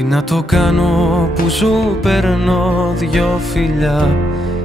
να το κάνω που σου παίρνω δυο φιλιά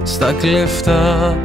στα κλεφτά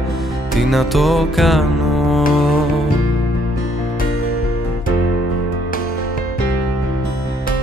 Τι να το κάνω.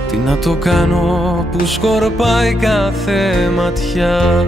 Τι να το κάνω που σκορπάει κάθε ματιά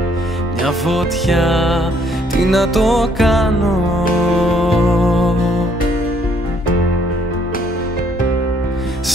Μια φωτιά. Τι να το κάνω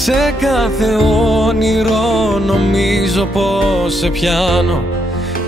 Σε κάθε όνειρο νομίζω πως σε πιάνω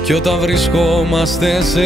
Κι όταν βρισκόμαστε σε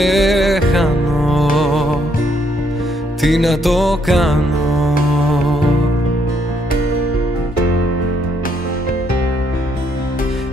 χάνω. Τι να το κάνω;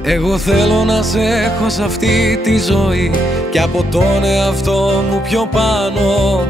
Εγώ θέλω να σε έχω σε αυτή τη ζωή Και από τον εαυτό μου πιο πάνω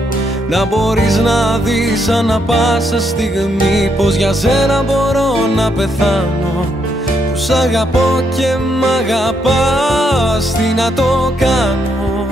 να μπορείς να δεις ανά πάσα στιγμή Πως για σένα μπορώ να πεθάνω. Που σ' αγαπώ και μ' αγαπάς Τι να το κάνω.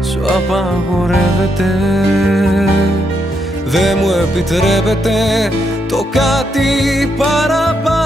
Σου απαγορεύεται. Δεν μου επιτρέπεται το κάτι παραπάνω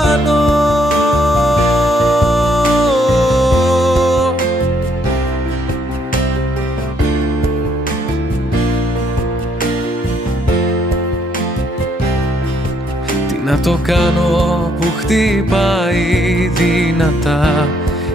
να το κάνω που χτυπάει δυνατά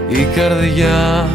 η καρδιά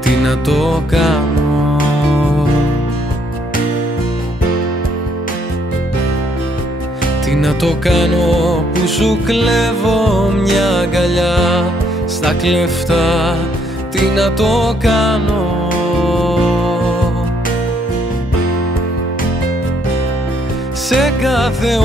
Τι να το κάνω. Τι να το κάνω που σου κλέβω μια αγκαλιά στα κλεφτά Τι να το κάνω Σε κάθε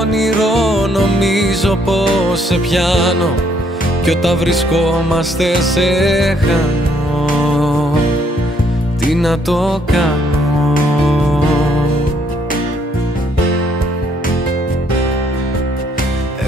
όνειρο νομίζω πως σε πιάνω Κι όταν βρισκόμαστε σε χάνω. Τι να το κάνω.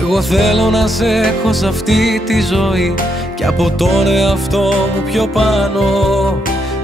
Εγώ θέλω να σε έχω σε αυτή τη ζωή Κι από τον εαυτό μου πιο πάνω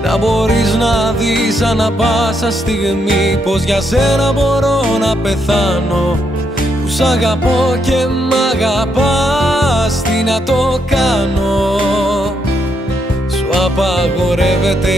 να μπορείς να δεις ανά πάσα στιγμή Πως για σένα μπορώ να πεθάνω. Που σ' αγαπώ και μ' αγαπάς Τι να το κάνω. Σου απαγορεύεται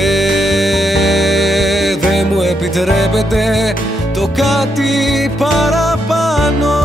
Δεν μου επιτρέπεται το κάτι παραπάνω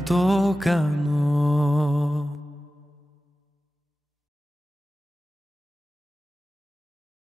το κάνω